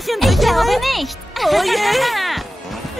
ich in Ich Sicherheit? glaube nicht. Oh je.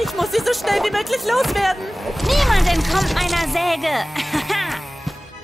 Ich muss sie so schnell wie möglich loswerden. Niemand entkommt meiner Säge.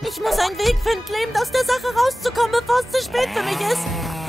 Ich muss einen Weg finden, lebend aus der Sache rauszukommen, bevor es zu spät für mich ist.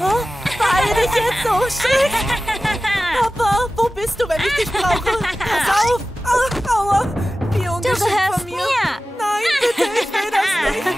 Oh, beeil dich jetzt so schräg. Papa, wo bist du, wenn ich dich brauche? Pass auf. Ah, aua. Wie Du ungeschickt gehörst von mir. mir. Nein, bitte, ich will das nicht.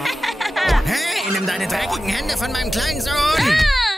Hey, nimm deine dreckigen Hände von meinem kleinen Sohn.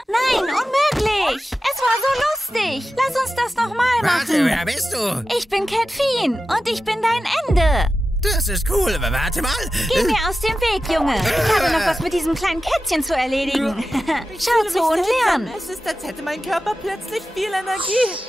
Nein, unmöglich. Es war so lustig. Lass uns das nochmal Warte, machen. wer bist du? Ich bin Cat Fiend und ich bin dein Ende. Das ist cool, aber warte mal. Geh mir aus dem Weg, Junge. Ich habe noch was mit diesem kleinen Kätzchen zu erledigen. Schau zu und lern. Es ist, als hätte mein Körper plötzlich viel Energie.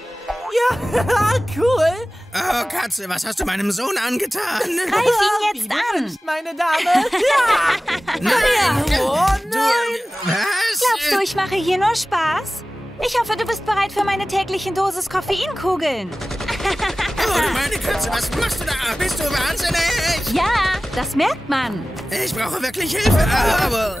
Ja, cool. Oh, Katze, was hast du meinem Sohn angetan? Greif ihn jetzt Wie du an. meine Dame. Ja. Nein! Oh nein. Was? Glaubst du, ich mache hier nur Spaß? Ich hoffe, du bist bereit für meine täglichen Dosis Koffeinkugeln. Oh, du meine Katze, was machst du da? Bist du wahnsinnig? Ja, das merkt man. Ich brauche wirklich Hilfe, aber...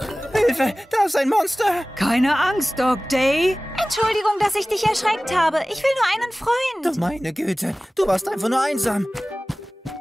Hilfe, da ist ein Monster. Keine Angst, Dog Day. Entschuldigung, dass ich dich erschreckt habe. Ich will nur einen Freund. Du meine Güte, du warst einfach nur einsam.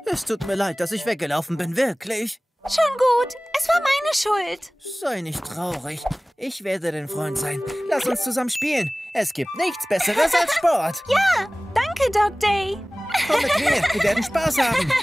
Es tut mir leid, dass ich weggelaufen bin, wirklich. Schon gut. Es war meine Schuld. Sei nicht traurig. Ich werde dein Freund sein. Lass uns zusammen spielen. Es gibt nichts Besseres als Sport. Ja, danke, Dog Day. Komm mit mir, wir werden Spaß haben.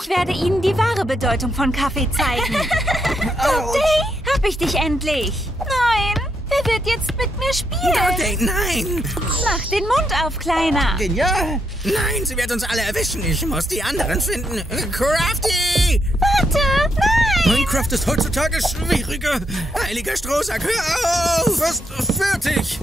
Ich werde Ihnen die wahre Bedeutung von Kaffee zeigen. Autsch. Day, hab ich dich endlich. Nein, wer wird jetzt mit mir spielen? Okay, nein! Mach den Mund auf, Kleiner. Genial. Nein, sie wird uns alle erwischen. Ich muss die anderen finden. Crafty! Warte, nein. Minecraft ist heutzutage schwieriger. Heiliger Strohsack, hör auf! Fast fertig.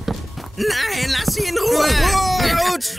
Nein, lass sie in Ruhe! Autsch.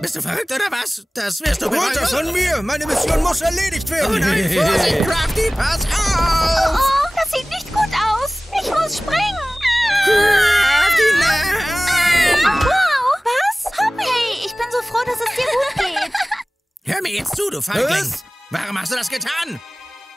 Bist du verrückt oder was? Das wirst du bereuen. Runter von mir. Meine Mission muss erledigt Oh werden. nein, Vorsicht, Crafty, pass auf! Oh, das sieht nicht gut aus. Ich muss springen. Ah. Crafty, nein! Wow, was? Hopp, hey, ich bin so froh, dass es dir gut geht. Hör mir jetzt zu, du Feigling. Was? Warum hast du das getan?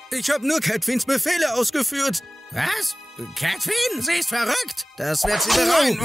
Ich habe nur Catfins Befehle ausgeführt. Was? Catherine? Sie ist verrückt. Das wird sie bereuen.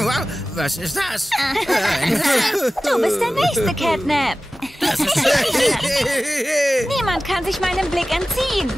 Was ist das? Du bist der nächste Catnap. Niemand kann sich meinem Blick entziehen.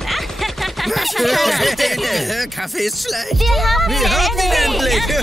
Kaffee ist schlecht. Wir haben ihn Wir haben ihn endlich.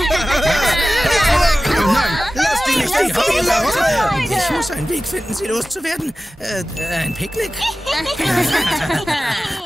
Nein, Lass die nicht los, raus. Leute. ich muss einen Weg finden, sie loszuwerden. Äh, ein Picknick?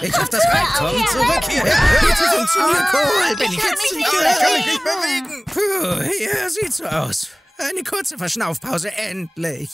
Ich schaff das rein. Komm zurück hierher. Sie sind zu mir. Cool, bin ich kann jetzt sicher. nicht Ich kann mich nicht bewegen. Puh, ja, sieht so aus. Eine kurze Verschnaufpause, endlich.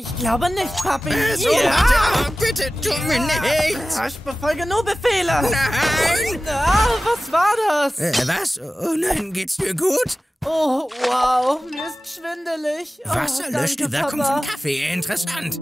Ich glaube nicht, Papi. So, Ja. oh, bitte, tu mir nichts. Ich befolge nur Befehle. Nein. Ah, was war das? Äh, was? Oh nein, geht's dir gut? Oh, wow. Mir ist schwindelig. Oh, Wasser löscht danke, die Wirkung Papa. von Kaffee. Interessant.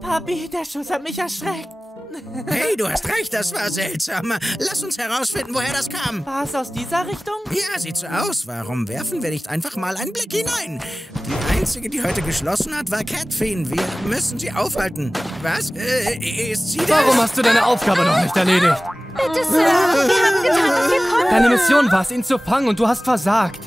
Papi, der Schuss hat mich erschreckt. Hey, du hast recht, das war seltsam. Lass uns herausfinden, woher das kam. War es aus dieser Richtung? Ja, sieht so aus. Warum werfen wir nicht einfach mal einen Blick hinein? Die einzige, die heute geschlossen hat, war Catfeen. Wir müssen sie aufhalten. Was? Äh, ist sie das? Warum hast du deine Aufgabe noch nicht erledigt? Bitte, Sir. Wir haben getan, was wir konnten. Deine Mission war es, ihn zu fangen und du hast versagt.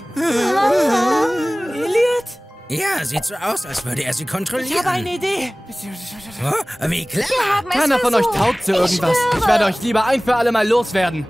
Ja, sieht so aus, als würde er sie kontrollieren. Ich habe eine Idee. Oh, wie clever. Wir haben es Keiner von euch taugt zu irgendwas. Ich, Ich werde euch lieber ein für alle Mal loswerden.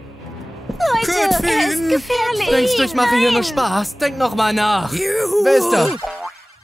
Leute, er ist gefährlich. Denkst du, ich mache hier nur Nein. Spaß? Denk noch mal nach. Juhu. Wer ist da?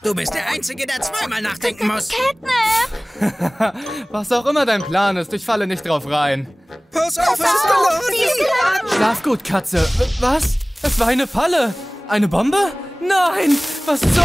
Du bist der Einzige, der zweimal nachdenken muss. Catnap. Was auch immer dein Plan ist, ich falle nicht drauf rein. Pass auf, es ist Auf, geladen. ist. Schlaf gut, Katze. W- Was? Es war eine Falle. Eine Bombe? Nein! Was zur...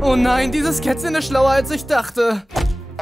Oh nein, dieses Kätzchen ist schlauer, als ich dachte.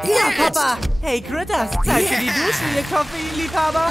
Ja, Papa. Hey, Critters, Zeit für die Duschen, ihr Koffeinliebhaber.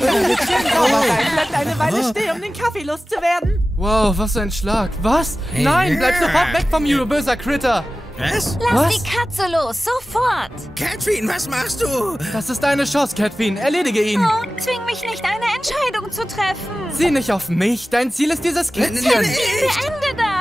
Damit schön sauber sein, bleibt eine Weile stehen, um den Kaffee loszuwerden. Wow, was ein Schlag. Was? Nein, bleib sofort weg von mir, du böser Critter. Was? Lass Was? die Katze los, sofort. Catherine, was machst du? Das ist deine Chance, Catwin. Erledige ihn. Oh, zwing mich nicht, eine Entscheidung zu treffen. Sieh nicht auf mich. Dein Ziel ist dieses Kätzchen. Beende das.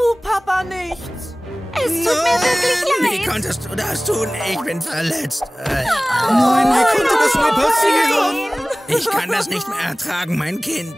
Tu Papa nichts. Es tut mir Wie wirklich leid. konntest du das tun? Ich bin verletzt. Äh, Nein, wie konnte das nur passieren? Ich kann das nicht mehr ertragen, mein Kind.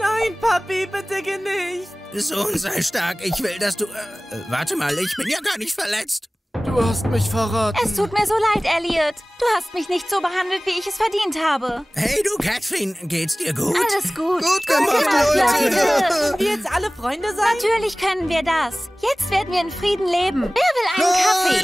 Nein, Papi, bitte geh nicht. Sohn, sei stark. Ich will, dass du... Äh, äh, warte mal, ich bin ja gar nicht verletzt. Du hast mich verraten. Es tut mir so leid, Elliot. Du hast mich nicht so behandelt, wie ich es verdient habe. Hey, du Catherine, geht's dir gut? Alles gut. Gut gemacht, Leute. Können wir jetzt alle Freunde sein? Natürlich können wir das. Jetzt werden wir in Frieden leben. Wer will einen Kaffee?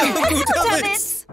Überleben! Guter Guter Witz. Witz.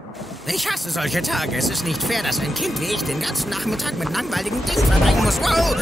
Ich hasse solche Tage. Es ist nicht fair, dass ein Kind wie ich den ganzen Nachmittag mit langweiligen Dingen verbringen muss. Wow!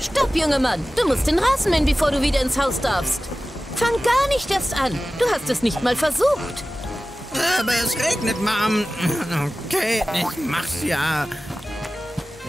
Stopp, junger Mann. Du musst den Rasen mähen, bevor du wieder ins Haus darfst. Fang gar nicht erst an. Du hast es nicht mal versucht. Aber es regnet, Mom. Okay, ich mach's ja.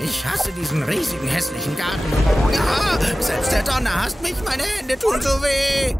Ich hasse diesen riesigen, hässlichen Garten. Ja, selbst der Donner hasst mich. Meine Hände tun so weh.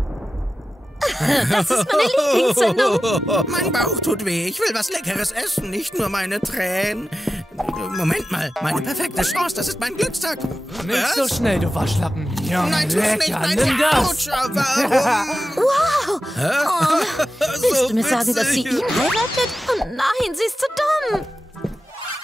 Das ist meine Lieblingssendung. Mein Bauch tut weh. Ich will was Leckeres essen, nicht nur meine Tränen. Moment mal, meine perfekte Chance. Das ist mein Glückstag. Nicht so schnell, du Waschlappen. Ja, Nein, tu's nicht. Nein, Nimm das. Autsch, warum? Willst du mir sagen, dass sie ihn heiratet? Oh nein, sie ist zu dumm.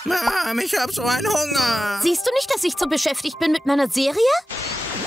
Mom, ich hab so einen Hunger. Siehst du nicht, dass ich zu beschäftigt bin mit meiner Serie?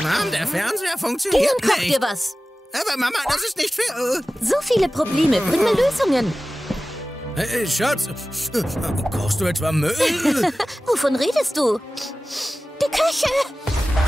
Mom, der Fernseher Geh funktioniert und koch nicht. dir was. Aber Mama, das ist nicht fair. So viele Probleme, bring mir Lösungen. Hey, Schatz, kochst du etwa Müll? Wovon redest du? Die Küche!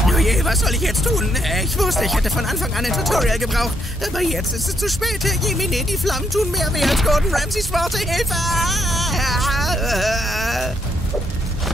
Oh je, was soll ich jetzt tun? Ich wusste, ich hätte von Anfang an ein Tutorial gebraucht. Aber jetzt ist es zu spät. Herr Jemine, die Flammen tun mehr weh als Gordon Ramsays Worte. Hilfe!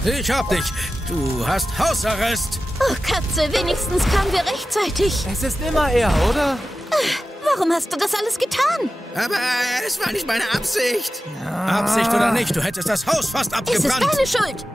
Ich hab dich. Du hast Hausarrest. Oh, Katze, wenigstens kamen wir rechtzeitig. Es ist immer er, oder? Warum hast du das alles getan? Aber es war nicht meine Absicht. Absicht oder nicht, du hättest das Haus fast Es ist abgebrannt. deine Schuld.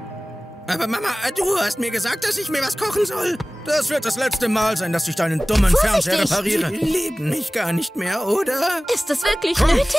Aber Mama, du hast mir gesagt, dass ich mir was kochen soll. Das wird das letzte Mal sein, dass ich deinen dummen Fernseher repariere. Sie lieben mich gar nicht mehr, oder? Ist das wirklich nötig?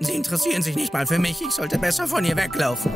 Sie interessieren sich nicht mal für mich. Ich sollte besser von ihr weglaufen.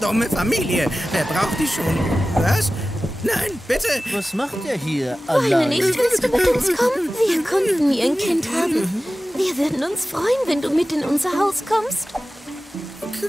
Dumme Familie. Wer braucht die schon? Was? Nein, bitte. Was macht er hier Weine allein? nicht, willst du mit uns kommen? Wir konnten nie ein Kind haben. Wir würden uns freuen, wenn du mit in unser Haus kommst.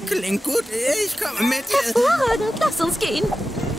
Klingt gut. Ich komme mit. Hervorragend, lass uns gehen.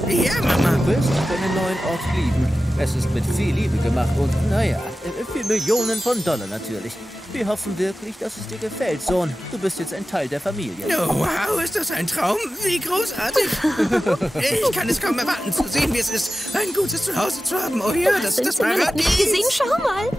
Ja, Mama. Du wirst deinen neuen Ort lieben. Es ist mit viel Liebe gemacht und, naja, für Millionen von Dollar natürlich. Wir hoffen wirklich, dass es dir gefällt, Sohn. Du bist jetzt ein Teil der Familie. Oh, wow, ist das ein Traum? Wie großartig. Ich kann es kaum erwarten zu sehen, wie es ist, ein gutes Zuhause zu haben. Oh ja, das ist das noch nicht gesehen, Paradies. schau mal.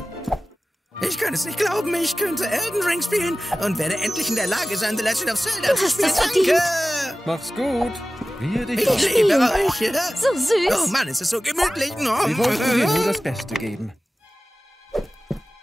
Ich kann es nicht glauben, ich könnte Elden Ring spielen und werde endlich in der Lage sein, The Legend of Zelda zu hast spielen. es verdient. Danke. Mach's gut. Wir dich Ich liebe euch. So süß. Oh Mann, es ist so gemütlich. Wir wollten dir nur das Beste geben.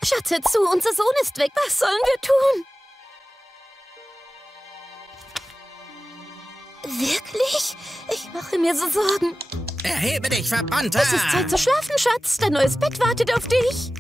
Schatz, hör zu, unser Sohn ist weg. Was sollen wir tun? Wirklich? Ich mache mir so Sorgen. Erhebe dich, Verbannter. Es ist Zeit zu schlafen, Schatz. Dein neues Bett wartet auf dich.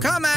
Komme.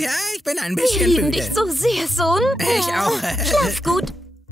Ja, ich bin ein Wir bisschen lieben müde. dich so sehr, Sohn. Ich auch. Schlaf gut.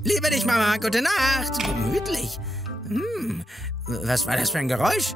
Liebe dich, Mama. Gute Nacht. Gemütlich. Hm, was war das für ein Geräusch?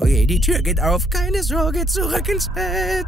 Oh je, die Tür geht auf. Keine Sorge, zurück ins Bett.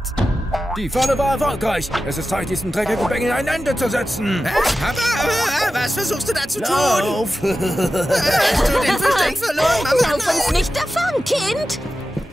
Die Falle war erfolgreich. Es ist Zeit, diesem dreckigen Bengel ein Ende zu setzen. Was? Papa, äh, was versuchst du da zu tun? Lauf! Hast du den Verstand verloren, Mama? Lauf uns nicht davon, Kind.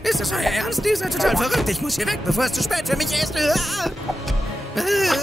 Ist das euer Ernst? Ihr seid total verrückt. Ich muss hier weg, bevor es zu spät für mich ist.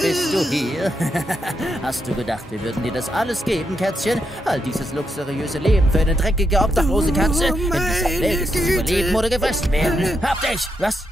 Bist du hier? Hast du gedacht, wir würden dir das alles geben, Kätzchen? All dieses luxuriöse Leben für eine dreckige, obdachlose Katze? Oh, du meine verpflegst, zu Güte. überleben oder gefressen werden. Hab dich! Was?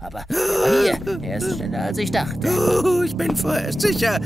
Aber er hier. Er ist schneller, als ich dachte. Oh, ich bin vorerst sicher.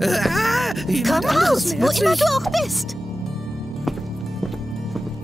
Ah, Komm raus, wo immer du auch bist.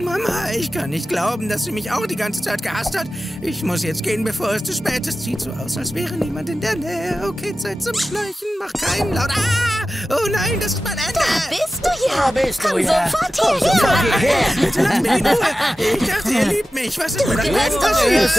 Mama, ich kann nicht glauben, dass sie mich auch die ganze Zeit gehasst hat. Ich muss jetzt gehen, bevor es zu spät ist. Sieht so aus, als wäre niemand in der Nähe. Okay, Zeit zum Schleichen. Mach keinen Laut. Ah! Oh nein, das ist mein Ende. Bist du ja? Da bist du Komm ja. sofort hierher. sofort hierher. Bitte lass mich in Ruhe. Ich dachte, ihr liebt mich. Was ist mir da passiert?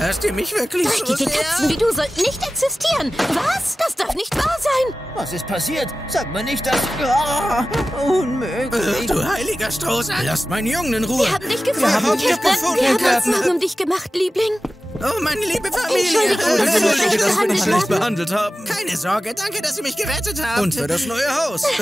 Hasst ihr mich wirklich so Dreckige sehr? Katzen wie du sollten nicht existieren. Was? Das darf nicht wahr sein. Was ist passiert? Sag mir nicht, dass... Ah, unmöglich. Du heiliger Strohsack. Lasst meinen Jungen in Ruhe. Wir haben dich Wir gefunden, haben dich gefunden, Wir haben uns. Sorgen um dich gemacht, Liebling. Oh, meine liebe Familie. Entschuldigung, dass wir dich schlecht behandelt haben. Keine Sorge, danke, dass Sie mich gerettet haben. Und für das neue Haus.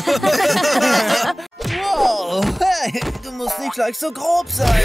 Oh, hey, du musst nicht gleich so grob sein.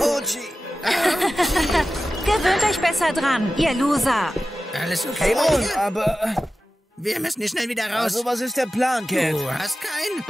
Autschi. Gewöhnt euch besser dran, ihr Loser. Alles okay dir? aber... Wir müssen hier schnell wieder raus. Also, was ist der Plan, Cat? Du hast keinen?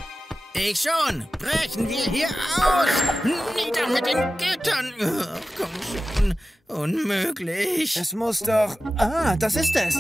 Ich schon. Brechen wir hier aus. Nieder mit den Gittern. Ach, komm schon. Unmöglich. Es muss doch... Ah, das ist es.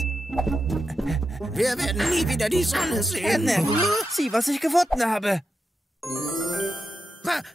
Wir werden nie wieder die Sonne sehen. Sieh, was ich gefunden habe.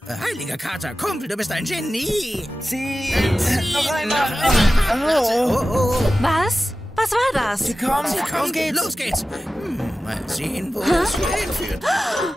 Heiliger Kater, Kumpel, du bist ein Genie. Sieh, Sieh, noch einmal. Warte, Oh, oh, oh. Was? Was war das? Sie los kommen, geht's. los geht's. Hm, mal sehen, wo das hier hinführt.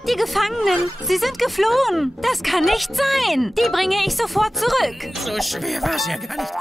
Die Gefangenen. Sie sind geflohen. Das kann nicht sein. Die bringe ich sofort zurück. So schwer war es ja gar nicht.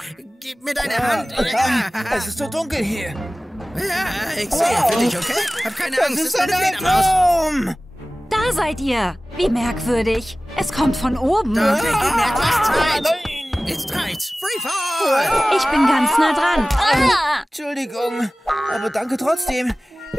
Gib mir deine Ah, Hand. ah, es ist so dunkel hier. ja ich sehe Wow. für dich, okay? Hab keine Das Angst, es ist ist ein eine Fledermaus. Traum. Da seid ihr. Wie merkwürdig. Es kommt von oben. Okay, gib mir etwas Ah, Zeit. Jetzt reicht's. Free Fall. Ich bin ganz nah dran. Ah, Entschuldigung, aber danke trotzdem.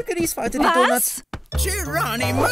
Genieß weiter die Donuts. Geronimo.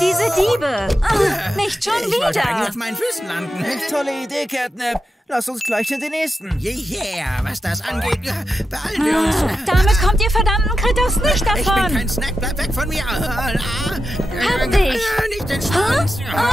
Diese Diebe. Ah, nicht schon Ich wollte eigentlich wieder. auf meinen Füßen landen. Tolle Idee, Catnap. Lass uns gleich in den nächsten. Yeah, was das angeht, beeilen wir uns. Damit kommt ihr verdammten Kritters nicht Ich bin davon. kein Snack, bleib weg von mir. Ah, ah, Hab dich. ah, Nicht den Schwanz. Ah,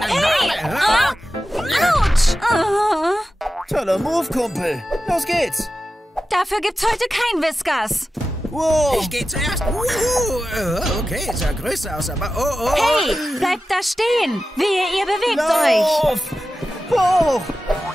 Nadel. Ah. Autsch. Ah, Toller Move, Kumpel. Los geht's. dafür gibt's heute kein Whiskers. Wow. Ich gehe zuerst. Uhu. Äh, Okay, sah größer aus, aber oh, oh. Hey, bleibt da stehen. Wehe, ihr bewegt euch. Lauf. Hoch.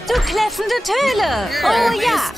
Du kläffende Töle. Oh ja.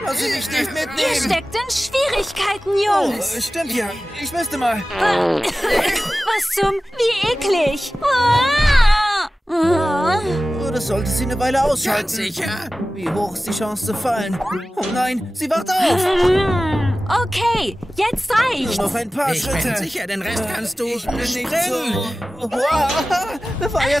Lass sie mich nicht Ihr mitnehmen. steckt in Schwierigkeiten, Oh, Jungs. stimmt ja. Ich müsste mal. Was zum... Wie eklig. Ah. Oh, das sollte sie eine Weile Ganz ausschalten. sicher. Wie hoch ist die Chance zu fallen? Oh nein, sie wacht auf. Okay, jetzt Nur reicht's. noch ein paar Ich Schritte. bin sicher, den Rest kannst du Ich bin nicht springen. so. Wow, das war ja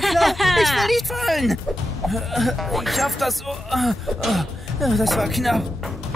klar. Ich will nicht fallen. Ich schaff das. Oh, Das war knapp.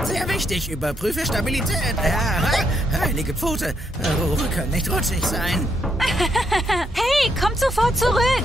Sehr wichtig, überprüfe Stabilität. Ja, heilige Pfote. Rohre können nicht rutschig sein. Hey, komm sofort zurück.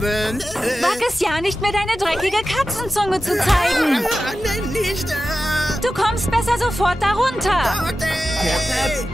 Bäh, äh, Wag es ja nicht, mir deine dreckige Katzenzunge zu zeigen. Ah, Nein, nicht. Ah, Du kommst besser sofort darunter.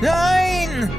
Nein!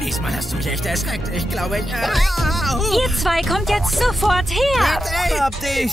Diesmal hast du mich echt erschreckt. Ich glaube, ich... Oh. Ihr zwei kommt jetzt sofort her. Hey, Hab dich!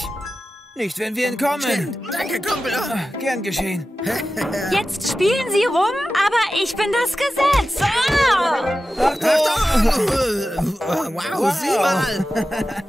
Nicht, wenn wir entkommen. Danke, Kumpel. Oh. Gern geschehen. Jetzt spielen sie rum, aber ich bin das Gesetz. Ah! Achtung! Oh, wow, sieh mal.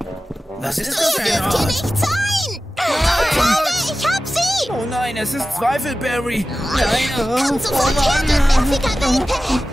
Was ist das denn? Dürft ihr Oh, nicht sein! Freunde, ich hab sie! Oh nein, es ist Zweifelberry. Nein, oh, Kommt oh sofort her, du Mann. nerviger Welpe!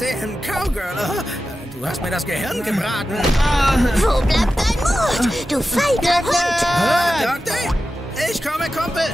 den Cowgirl. Du hast mir das Gehirn gebraten. Wo bleibt dein Mut, du feiger Hund? Doktor, ich komme, Kumpel.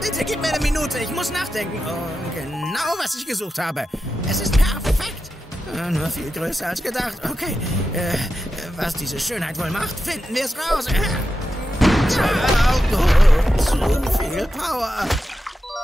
Bitte gib mir eine Minute. Ich muss nachdenken. Oh, genau, was ich gesucht habe. Es ist perfekt. Nur viel größer als gedacht. Okay. Äh, was diese Schönheit wohl macht, finden wir es raus. Oh, zu viel Power.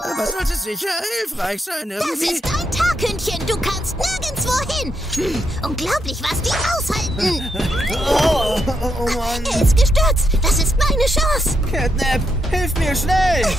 Aber sollte sicher hilfreich sein. Das Irgendwie. ist ein Taghündchen, du kannst nirgendwo hin! Hm, unglaublich, was die aushalten! Oh, oh, oh Mann. Er ist gestürzt, das ist meine Chance! Catnap, hilf mir schnell.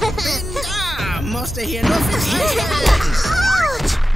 Bin da. Musste hier nur für!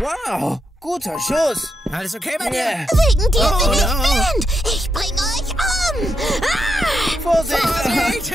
Wow, guter Schuss. Alles okay bei dir? Yeah. Wegen dir Oh, bin ich blind! Ich bring euch um! Ah, Vorsicht. Vorsicht!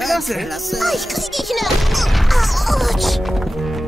Klasse. Klasse. euch krieg ich noch! Autsch!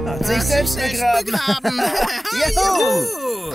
Hat sich Hat selbst sich begraben. begraben. Juhu.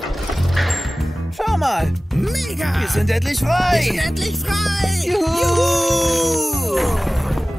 Schau mal, Mega! wir sind endlich Wir sind frei. endlich frei! Juhu.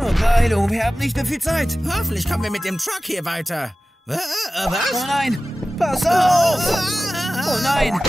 Oh, Beeilung, wir haben nicht mehr viel Zeit. Hoffentlich kommen wir mit dem Truck hier weiter. Äh, Oh Was? nein, pass auf. Oh nein.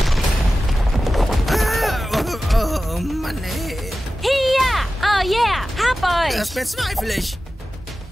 Oh, oh, oh Mann, ey. Hier. Oh yeah, hab Das euch. bezweifle ich.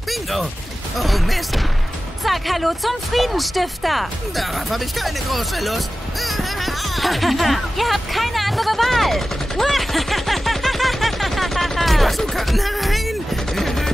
Bingo! Oh Mist, Sag Hallo zum Friedenstifter. darauf habe ich keine große Lust. Ihr habt keine andere Wahl. Bazooka, nein!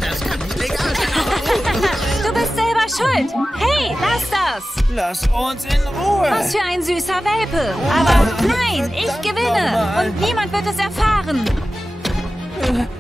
Das kann nicht legal sein. Du bist selber schuld. Hey, lass das. Lass uns in Ruhe. Was für ein süßer Welpe. Aber nein, ich gewinne. Und niemand wird es erfahren.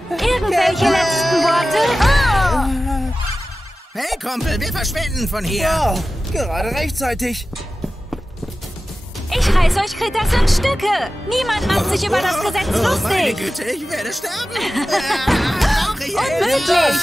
Irgendwelche letzten Worte? Oh! Hey, Kumpel, wir verschwinden von hier. Wow, gerade rechtzeitig. Ich reiß euch Kritters in Stücke. Niemand macht sich über das Gesetz Oh, meine lustig. Güte, ich werde sterben. Ah, Hilfe. Unmöglich.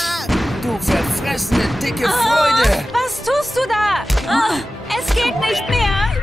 Du verfressene dicke Oh, Freude. was tust du da? Oh, es geht nicht mehr.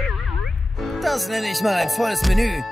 Das nenne ich mal ein volles Menü.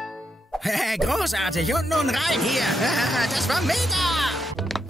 Großartig. Und nun rein hier. Das war mega.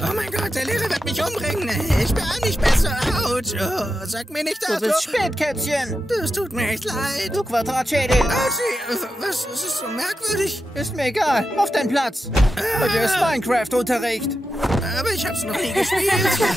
Oh mein Gott, der Lehrer wird mich umbringen. Ich beeil mich besser. Autsch. Oh, sag mir nicht Du das. bist spät, Kätzchen. Das tut mir echt leid. Du Quadratschädel. Archie, was es ist so merkwürdig? Ist mir egal. Auf deinen Platz. Heute ist Minecraft-Unterricht. Aber ich hab's noch nie gespielt.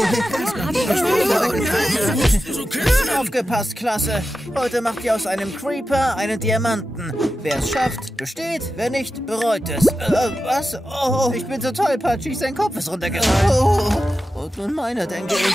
oh nein. Aufgepasst, Klasse. Heute macht ihr aus einem Creeper einen Diamanten. Wer es schafft, besteht. Wer nicht, bereut es. Äh, was? Oh, ich bin so tollpatschig. Sein Kopf ist runtergefallen. Oh. Und nun meiner, denke ich.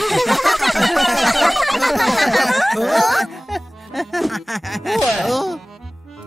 Ruhe,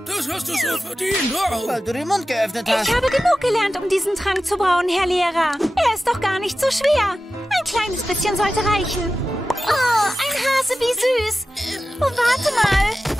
Das hast du so verdient. Wow. weil du den Mund geöffnet hast. Ich habe genug gelernt, um diesen Trank zu brauen, Herr Lehrer. Er ist doch gar nicht so schwer. Ein kleines bisschen sollte reichen. Oh, ein Hase, wie süß. Oh, warte mal.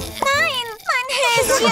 Häschen.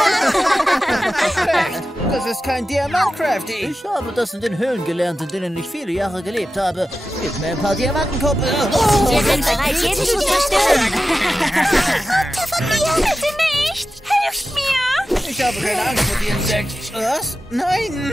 Das ist kein Diamant, Crafty. Ich habe das in den Höhlen gelernt, in denen ich viele Jahre gelebt habe. Gib mir ein paar Diamantenkuppel. Wir sind bereit, jeden zu zerstören. Bitte nicht. Helft mir. Ich habe keine Angst vor dir, Insekt. Was? Nein.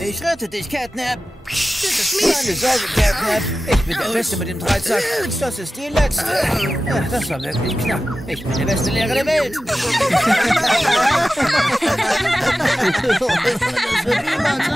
Ich rette dich, Catnap. Keine Sorge, Catnap. Ich bin der Beste mit dem Dreizack. Das ist die letzte. Das war wirklich knapp. Ich bin der beste Lehrer der Welt. Das wird niemals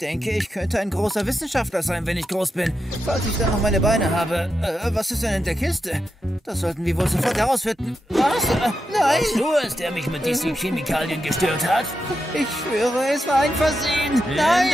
denke, ich könnte ein großer Wissenschaftler sein, wenn ich groß bin. Falls ich dann noch meine Beine habe. Äh, was ist denn in der Kiste? Das sollten wir wohl sofort herausfinden. Was? Äh, nein. Du es, der mich mit diesen Chemikalien gestört hat? Ich schwöre, es war ein Versehen. Nein,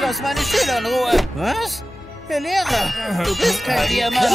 lass meine Schüler in Ruhe. Was? Herr Lehrer, du bist kein Diamant.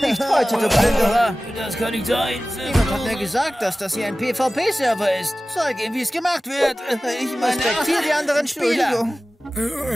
Nicht heute, du Plünderer. Das kann nicht sein. Niemand hat mir gesagt, dass das hier ein PvP-Server ist. Zeig ihm, wie es gemacht wird. Ich respektiere die anderen Spieler.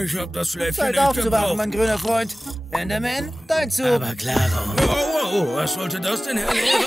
Ich hab das Schläfchen Zeit aufzuwachen, mein grüner Freund. Enderman, dein Zug. Aber klaro. Oh, oh, oh, was sollte das denn, Herr Lehrer?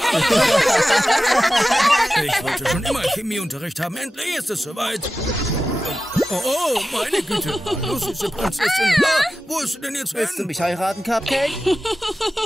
ich wollte schon immer Chemieunterricht haben. Endlich ist es soweit. Oh, oh, meine Güte. Hallo, süße Prinzessin. Ah, wo ist sie denn jetzt Willst du hin? mich heiraten, Cupcake?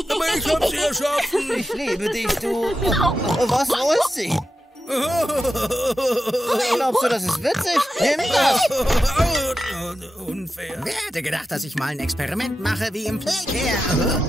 Aber ich hab sie erschaffen. Ich liebe dich, du. Was, wo ist sie? Glaubst du, das ist witzig? Nimm das. Oh, Unfair. Wer hätte gedacht, dass ich mal ein Experiment mache wie im Playcare?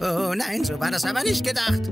Oh nein, so war das aber nicht gedacht.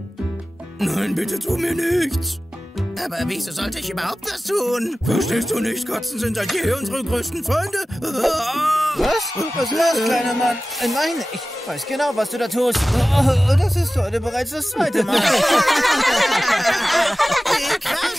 Nein, bitte tu mir nichts. Aber wieso sollte ich überhaupt was tun? Verstehst du nicht? Katzen sind seit jeher unsere größten Freunde. Was? Was los, kleiner Mann? Äh, Nein, ich weiß genau, was du da tust. Oh, Das ist heute bereits das zweite Mal.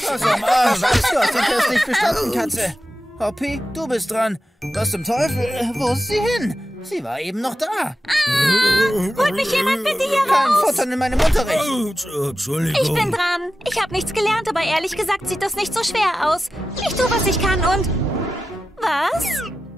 Was am Arsch? Du hast den Test nicht bestanden, Katze. Hoppy, du bist dran. Was zum Teufel? Äh, Wo ist sie hin? Sie war eben noch da. Holt mich jemand bitte hier Kein raus. Futtern in meinem Unterricht. Entschuldigung. Ich bin dran. Ich habe nichts gelernt, aber ehrlich gesagt sieht das nicht so schwer aus. Ich tue, was ich kann und... Was?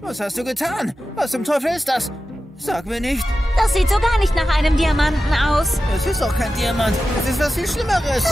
Was hast du getan? Was zum Teufel ist das? Sag mir nicht. Das sieht so gar nicht nach einem Diamanten aus. Es ist doch kein Diamant. Es ist was viel Schlimmeres.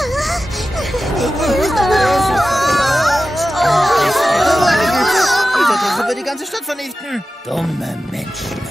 Vernichten. Dumme Menschen.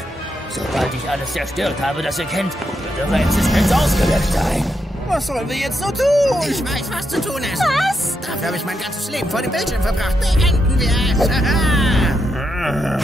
Sobald ich alles zerstört habe, das ihr kennt, wird eure Existenz ausgelöscht sein. Was sollen wir jetzt nur tun? Ich weiß, was zu tun ist. Was? Dafür habe ich mein ganzes Leben vor dem Bildschirm verbracht. Beenden wir es. Haha.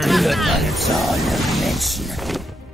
Meine Zahlen, Menschen.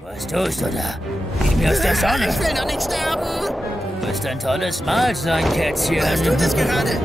Was tust du da? Geh mir aus der Sonne. Ich will doch nicht sterben. Du bist ein tolles Mahl, sein Kätzchen. Was tut es gerade?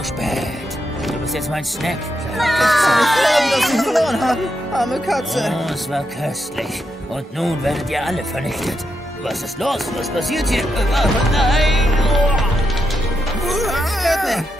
Zu spät. Du bist jetzt mein Snack. dass verloren haben. Arme Katze. Oh, es war köstlich. Und nun werdet ihr alle vernichtet. Was ist los? Was passiert hier? Oh, nein! Oh.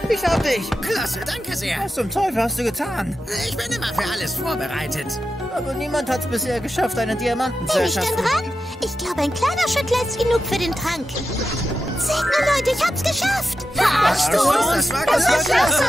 Ich hab dich. Klasse, danke sehr. Was zum Teufel hast du getan? Ich bin immer für alles vorbereitet. Aber niemand hat es bisher geschafft, einen Diamanten zu Bin ich denn erschaffen. dran? Ich glaube, ein kleiner Schüttler ist genug für den Trank. Seht nur, Leute, ich hab's geschafft. Verarscht du uns? Das war klasse.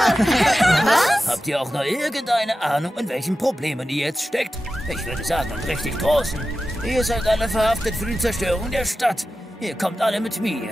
Habt ihr auch noch irgendeine Ahnung, in welchen Problemen ihr jetzt steckt? Ich würde sagen, in richtig großen. Ihr seid alle verhaftet für die Zerstörung der Stadt. Ihr kommt alle mit mir.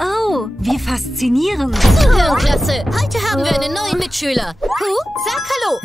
Oh, wie faszinierend. Zuhören, Heute haben wir einen neuen Mitschüler. Hu, sag Hallo.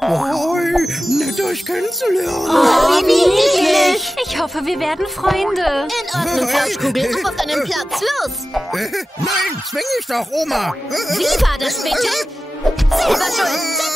Ahoi, nett euch kennenzulernen. Wie niedlich. Ich hoffe, wir werden Freunde. In Ordnung, Fauschkugel. Auf auf deinen Platz. Los. Äh, Nein, zwing ich doch, Oma. Wie war das bitte? Selber schuld.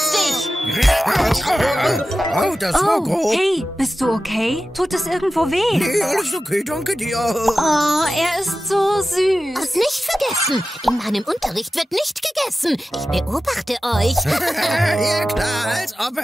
Oh, das war Oh, grob. hey, bist du okay? Tut es irgendwo weh? Nee, alles okay, danke dir. Oh, er ist so süß. Und nicht vergessen, in meinem Unterricht wird nicht gegessen. Ich beobachte euch. ja, klar, als ob. Äh,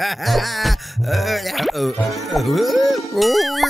äh, äh, oh,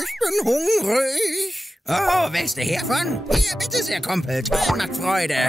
ich bin hungrig. Oh, willst du hiervon? Hier, bitte sehr, Kumpel. Das macht Freude.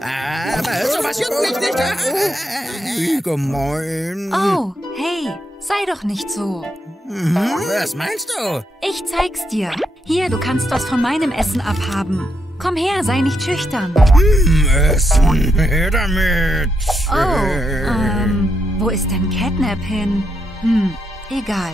Aber sowas juckt mich nicht. Wie gemein. Oh, hey, sei doch nicht so. Was meinst du? Ich zeig's dir. Hier, du kannst was von meinem Essen abhaben. Komm her, sei nicht schüchtern. Essen. Her damit. Oh, ähm, wo ist denn Catnap hin? Hm, egal.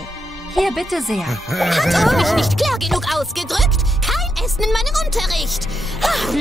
Hier, bitte sehr. Hat euch mich nicht klar genug ausgedrückt? Kein Essen in meinem Unterricht. Ah,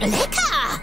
Lecker.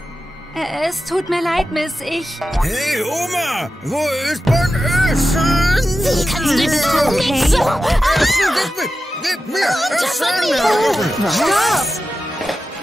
Äh, Es tut mir leid, Miss. Ich. Hey, Oma, wo ist mein Essen? Wie kannst du so okay? nicht so? Gib mir, gib mir Essen.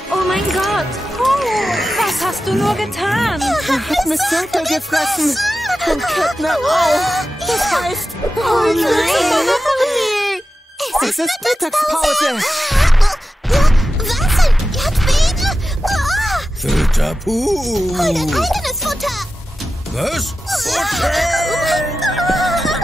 Oh mein Gott. Oh, was hast du nur getan? Miss Circle gefressen. Und Catnap auch. Das heißt, Oh nein. es ist Mittagspause. Was? Ein Erdbeben? Oh, Filterpuh. dein eigenes Futter. Was?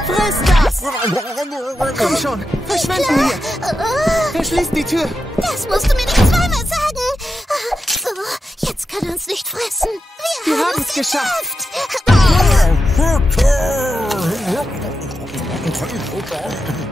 Friss das. Komm schon, verschwinden hier. Verschließ die Tür. Das musst du mir nicht zweimal sagen. Oh, Jetzt kann er uns nicht fressen. Wir, Wir haben es geschafft.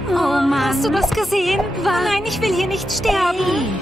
Oh Mann. Hast du das gesehen? Nein, ich will hier nicht sterben.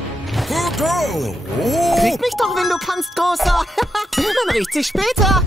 Krieg mich doch, wenn du kannst, Großer. Man riecht sich später.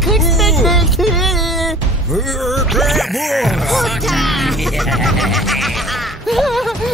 Kriegst mich nicht.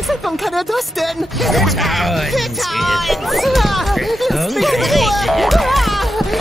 Seit wann kann er das denn?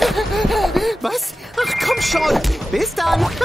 Was? Ach komm schon. Bis dann.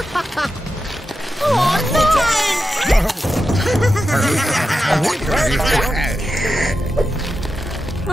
Oh,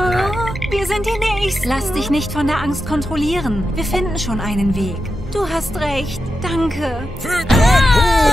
wir sind die Nächsten. Lass dich nicht von der Angst kontrollieren. Wir finden schon einen Weg. Du hast recht. Danke. Oh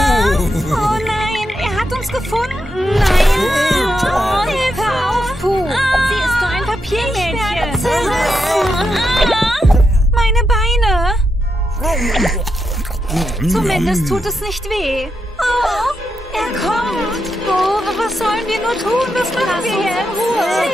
Zumindest tut es nicht weh. Oh, er kommt. Oh, was sollen wir nur tun? Was machen wir jetzt?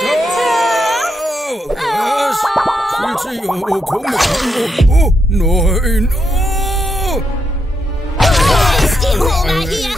Bitte. Was? Fühlt sich oh, komisch an. Oh, oh nein. Oh. Ist die Hunger hier?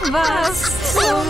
Was zum...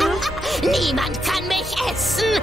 Niemand kann mich essen.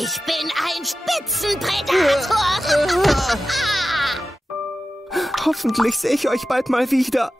Ich bin ein Spitzenpredator. Hoffentlich sehe ich euch bald mal wieder.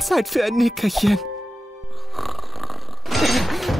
Zeit für ein Nickerchen.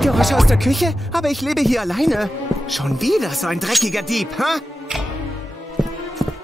Geräusche aus der Küche? Aber ich lebe hier alleine. Schon wieder so ein dreckiger Dieb, hä?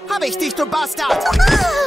Hab ich dich, du Bastard!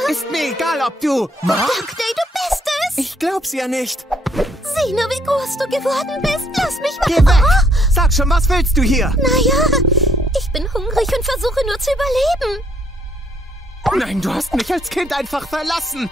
Ist mir egal, ob du... Was? Day, du bist es. Ich glaub's ja nicht. Sieh nur, wie groß du geworden bist. Lass mich mal. Geh weg! Sag schon, was willst du hier? Naja, ich bin hungrig und versuche nur zu überleben. Nein, du hast mich als Kind einfach verlassen.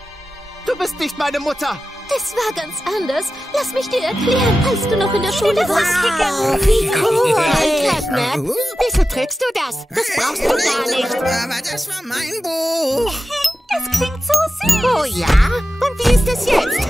Du bist nicht meine Mutter. Das war ganz anders. Lass mich dir erklären, als du noch in der Schule warst. Wie cool. Wieso trägst du das? Das brauchst du gar nicht. Aber das war mein Buch. Das klingt so süß. Oh ja? Und wie bis jetzt.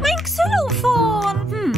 Mein Xylophon. Hm.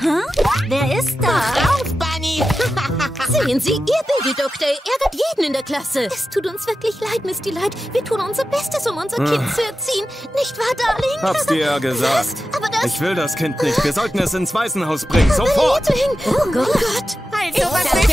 Hä? Wer ist da? Auf, Bunny! Sehen Sie, Ihr Baby-Doktor ärgert jeden in der Klasse. Es tut uns wirklich leid, Miss Delight. Wir tun unser Bestes, um unser Kind zu erziehen. Nicht wahr, Darling? Hab's dir ja gesagt. Aber das... Ich will das Kind nicht. Wir sollten es ins Waisenhaus bringen. Sofort! Liebling. Oh Gott. Also, was ist!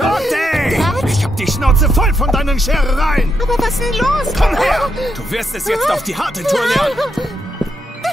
Ich hab die Schnauze voll von deinen Scherereien! Aber was ist denn los? Komm her! Du wirst es jetzt auf die harte Tour lernen!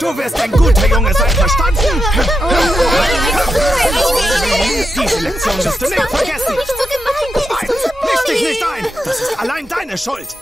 Du wirst ein guter Junge sein, verstanden? Diese Lektion wirst du nicht vergessen! Nicht so gemein. Nein, misch dich nicht ein! Das ist allein deine Schuld!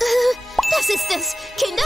Das ist es. Kinder,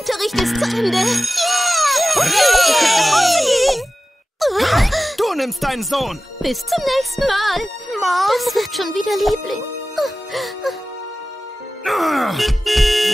Unterricht ist zu Ende. Yeah! Du nimmst deinen Sohn! Bis zum nächsten Mal. Das wird schon wieder Liebling.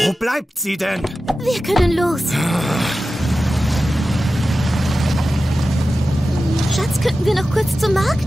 Wo bleibt sie denn? Wir können los. Schatz, könnten wir noch kurz zum Markt?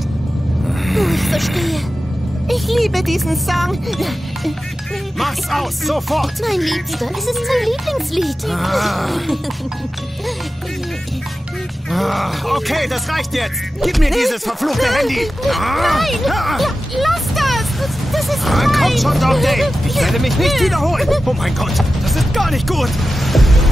Oh, ich verstehe. Ich liebe diesen Song. Mach's aus, sofort! Mein Liebster, es ist sein Lieblingslied. Ah, Okay, das reicht jetzt! Gib mir dieses verfluchte Handy! Nein! Ah, Lass das! Das ist ah, komm mein! schon, Doggy! Ich werde mich nicht wiederholen! Oh mein Gott, das ist gar nicht gut!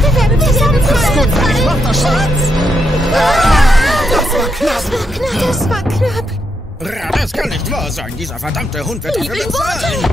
Wir werden zusammenfallen! Gut, wenn ich mach das schon! Das war knapp! Das war knapp. Ja, Das kann nicht wahr sein. Dieser verdammte Hund wird dafür bezahlen.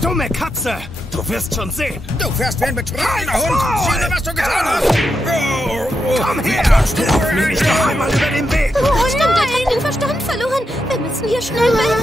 Dumme Katze! Du wirst schon sehen! Du fährst wie ein betrunkener Hund. Sieh nur, was du getan hast. Oh, oh. Komm her! Lauf mir nicht noch einmal über den Weg! Oh, stimmt, er hat den Verstand verloren. Wir müssen hier schnell weg.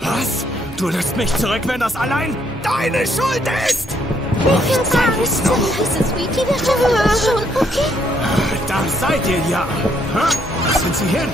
Was? Du lässt mich zurück, wenn das allein deine Schuld ist! Nichts Angst. Leise, Sweetie, wir schaffen das schon, okay? Da seid ihr ja! Hä? Wo sind sie hin?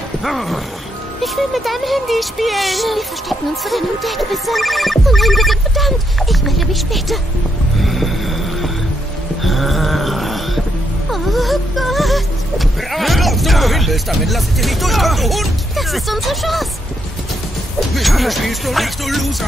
Ich will mit deinem Handy spielen. Wir verstecken uns vor deinem Date-Besser. Oh nein, wir sind verdammt. Ich melde mich später. Oh Gott. Aber lauf du wohin willst, damit lass ich dich nicht durchkommen, du Hund. Das ist unsere Chance. Mit mir spielst du nicht, du Loser.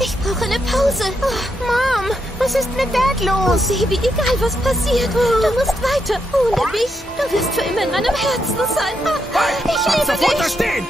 Ich brauche eine Pause. Oh, Mom, was ist mit Dad oh, los? Baby, egal was passiert. Du musst weiter. Ohne mich. Du wirst für immer in meinem Herzen sein. Oh, ich Bleib liebe sofort da dich. stehen!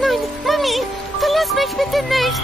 Nein, Mami, verlass mich bitte nicht.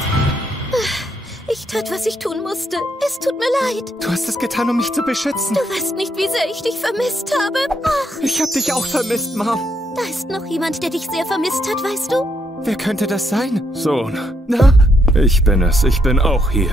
Ich tat, was ich tun musste. Es tut mir leid. Du hast es getan, um mich zu beschützen. Du weißt nicht, wie sehr ich dich vermisst habe. Ach, Ich hab dich auch vermisst, Mom. da ist noch jemand, der dich sehr vermisst hat, weißt du? Wer könnte das sein? Sohn. Na? Ich bin es. Ich bin auch hier.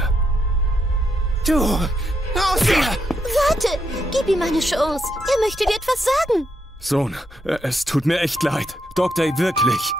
Du, raus hier. Warte, gib ihm eine Chance. Er möchte dir etwas sagen. Sohn, äh, es tut mir echt leid. Dr. wirklich.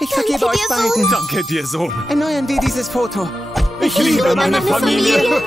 Ich vergebe Danke euch dir, Sohn. beiden. Danke dir, Sohn. Erneuern wir dieses Foto. Ich liebe meine Familie.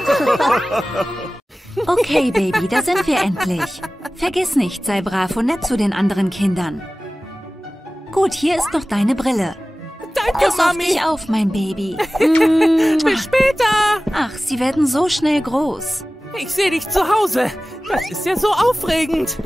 Okay, Baby, da sind wir endlich. Vergiss nicht, sei brav und nett zu den anderen Kindern. Gut, hier ist noch deine Brille. Danke, Pass auf Mami. dich auf, mein Baby. Bis später. Ach, sie werden so schnell groß. Ich sehe dich zu Hause. Das ist ja so aufregend.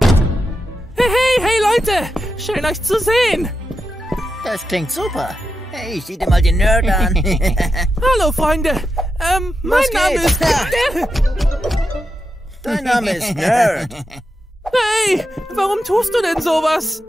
Hey, hey, hey, Leute. Schön, euch zu sehen. Das klingt super. Hey, sieh dir mal den Nerd an. Hallo, Freunde. Ähm, mein Name ist... Dein Name ist Nerd. Hey, warum tust du denn sowas?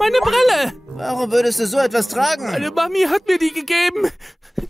Meine Brille. Warum würdest du so etwas tragen? Meine Mami hat mir die gegeben.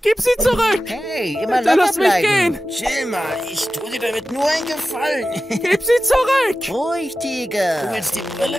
Gib sie zurück. Hey, immer Bitte lass mich bleiben. Chill mal, ich tue dir damit nur einen Gefallen. Gib sie zurück. Ruhig, Tiger. Du willst die Brille?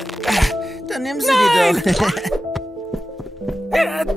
Dann nimm sie Nein. dir doch.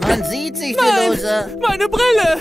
Man sieht sich, du Nein, Loser. meine Brille.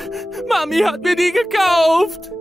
Mami hat mir die gekauft.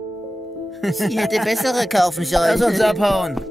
Sie hätte bessere kaufen sollen. Lass uns abhauen.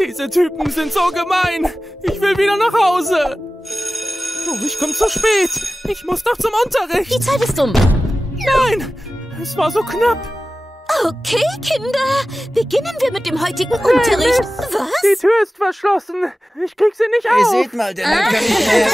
Diese Typen sind so gemein. Ich will wieder nach Hause. Oh, ich komme zu spät. Ich muss noch zum Unterricht. Die Zeit ist um. Nein, es war so knapp. Okay, Kinder. Beginnen wir mit dem heutigen Unterricht. Die Was? Tür ist verschlossen. Ich krieg sie nicht Hey, auf. seht mal, der Nerd kann nicht mehr.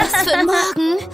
Was für ein Morgen.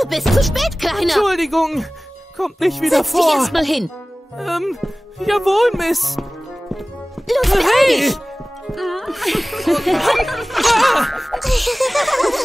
Du bist zu spät, Kleiner. Entschuldigung. Kommt nicht wieder Setz dich vor. erstmal hin. Ähm, jawohl, Miss. Los, Hey! dich.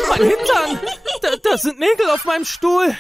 Mein Hintern. Da, da sind Nägel auf meinem Stuhl.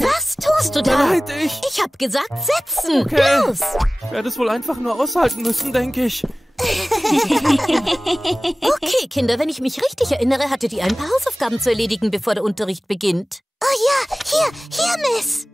Was tust du da? Leid, ich Ich hab gesagt, setzen. Okay. Los. werde es wohl einfach nur aushalten müssen, denke ich. Okay, Kinder, wenn ich mich richtig erinnere, hattet ihr ein paar Hausaufgaben zu erledigen, bevor der Unterricht beginnt. Oh ja, hier, hier, Miss.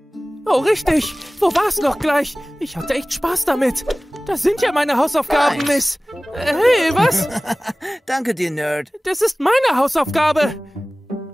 Oh, richtig. Wo war's noch gleich? Ich hatte echt Spaß damit. Das sind ja meine Hausaufgaben, Miss. Äh, Hey, was? Danke dir, Nerd. Das ist meine Hausaufgabe.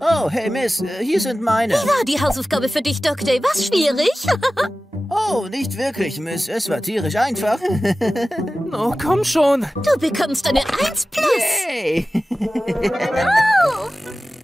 Oh, hey, Miss, äh, hier sind meine. War die Hausaufgabe für dich, Doc Day? Was schwierig? Oh, nicht wirklich, Miss. Es war tierisch einfach. Oh, komm schon. Du bekommst eine 1 plus. Hey!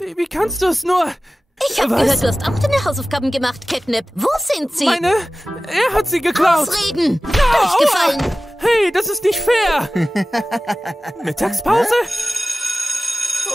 Wie, wie kannst du es nur? Ich hab Was? gehört, du hast auch deine Hausaufgaben gemacht, Catnip. Wo sind sie? Meine? Er hat sie geklaut. Ausreden. Durchgefallen. Hey, das ist nicht fair. Mittagspause?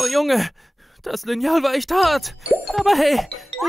Oh, Junge. Das Lineal war echt hart. Aber hey,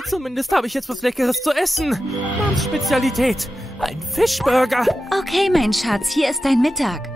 zumindest habe ich jetzt was Leckeres zu essen. Mams Spezialität. Ein Fischburger. Okay, mein Schatz, hier ist dein Mittag.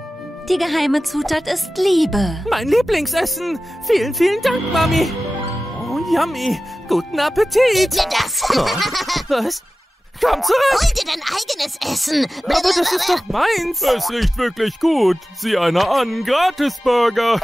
Die geheime Zutat ist Liebe. Mein Lieblingsessen. Vielen, vielen Dank, Mami. Oh, yummy. Guten Appetit. Dir das. Was? Komm zurück. Hol dir dein eigenes Essen. Aber das ist doch meins. Es riecht wirklich gut. Sieh einer an, Gratisburger.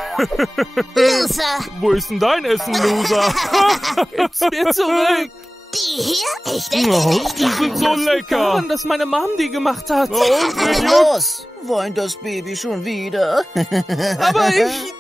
Loser. Wo ist denn dein Essen, Loser? Gib's mir zurück. Die hier? Ich denke Oh, nicht. die sind so lecker. Daran, dass meine Mom die gemacht hat. Was ist los? Weint das Baby schon wieder? Aber ich...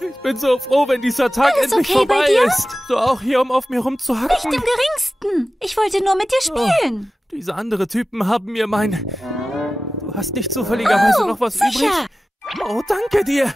Ich bin so froh, wenn dieser Tag Alles endlich okay bei vorbei dir? ist. So auch hier, um auf mir Nicht rumzuhacken. im geringsten. Ich wollte nur mit dir spielen. Diese andere Typen haben mir mein... Du hast nicht zufälligerweise Oh, noch was sicher. übrig? Oh, danke dir.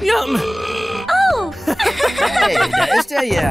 Yum. Hey, da ist er ja.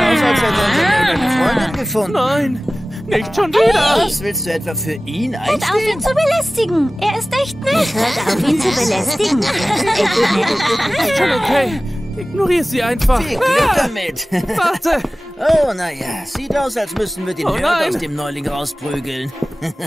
Aus, als hätte er eine Freundin gefunden. Nein, nicht schon wieder. Was willst du etwa für ihn Hört auf, einstehen? ihn zu belästigen. Er ist echt nett. Hört auf, ihn zu belästigen. Ist schon okay. Ignoriere sie einfach. Viel Glück damit. Warte. Oh, naja, sieht aus, als müssten wir den Oh, nein. aus dem Neuling rausprügeln. Kämpf,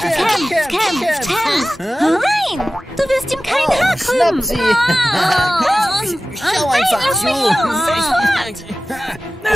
kämpf, kämpf, kämpf. Nein, du wirst ihm kein Haar Schnapp krümmen. sie! Schau einfach zu!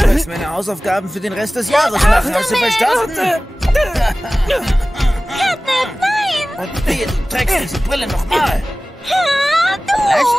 Du wirst meine Hausaufgaben für den Rest des Jahres machen, hast du verstanden? Und wehe, du trägst diese Brille nochmal!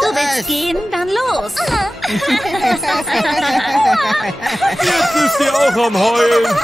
Du willst gehen, dann los. Jetzt ist ihr auch am Heulen.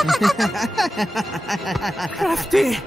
Crafty.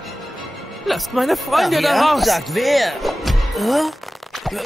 Lasst meine Freunde Ach da raus. Sagt wer?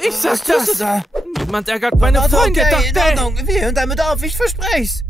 Ich sag das das. da? Niemand ärgert meine Freunde, okay, in Ordnung. Wir hören damit auf, ich versprech's.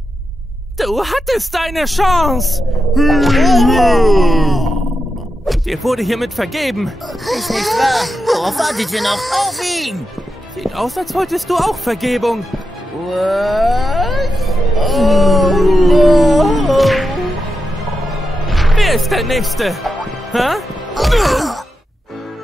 Du hattest deine Chance. Dir wurde hiermit vergeben. Ist nicht wahr? Worauf wartet ihr noch? Auf ihn! Sieht aus, als wolltest du auch Vergebung. What? Oh no! Wer ist der Nächste? Hä?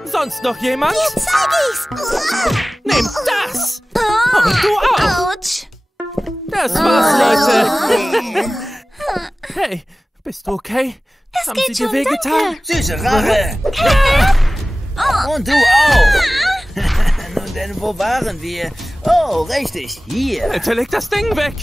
Sonst noch jemand? Zeig ich's. Nimm das! Und du auch! Autsch. Das war's, Leute. Hey, bist du okay? Es Haben geht sie dir schon, wehgetan? danke. Süße Rache! Und du auch! Nun denn, wo waren wir? Oh, richtig, hier. Bitte leg das Ding weg.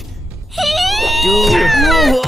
Du.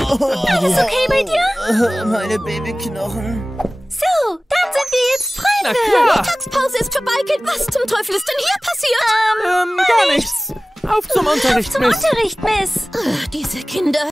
Alles okay bei dir? Meine Babyknochen. So, dann sind wir jetzt Na Freunde. klar. Mittagspause ist vorbei, Kind. Was zum Teufel ist denn hier passiert? Ähm, gar nichts. Auf zum Unterricht, Zum Miss. Unterricht, Miss. Diese Kinder.